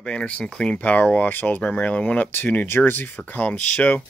Bob Anderson Clean Power Wash, Salisbury, Maryland. Went up to New Jersey for Calm's show.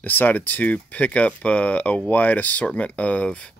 Decided to pick up uh, a wide assortment of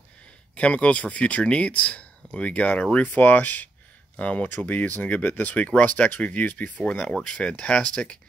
chemicals for future needs. We got a roof wash, um, which we'll be using a good bit this week. Rust X we've used before, and that works fantastic.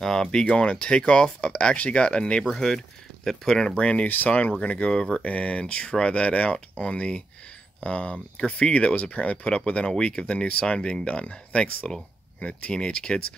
Uh, Be Gone and Takeoff. I've actually got a neighborhood that put in a brand new sign. We're going to go over and try that out on the um, graffiti that was apparently put up within a week of the new sign being done. Thanks, little you know, teenage kids.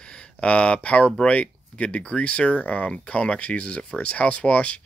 Uh, Power Bright, good degreaser. Um, actually uses it for his house wash.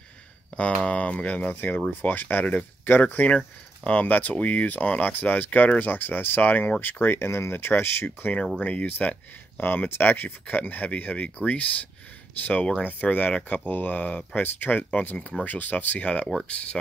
Um, we got another thing of the roof wash additive gutter cleaner. Um, that's what we use on oxidized gutters. Oxidized siding works great. And then the trash chute cleaner, we're going to use that. Um, it's actually for cutting heavy, heavy grease. So we're going to throw that a couple, uh, price, try on some commercial stuff, see how that works. So,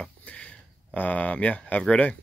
um, yeah, have a great day.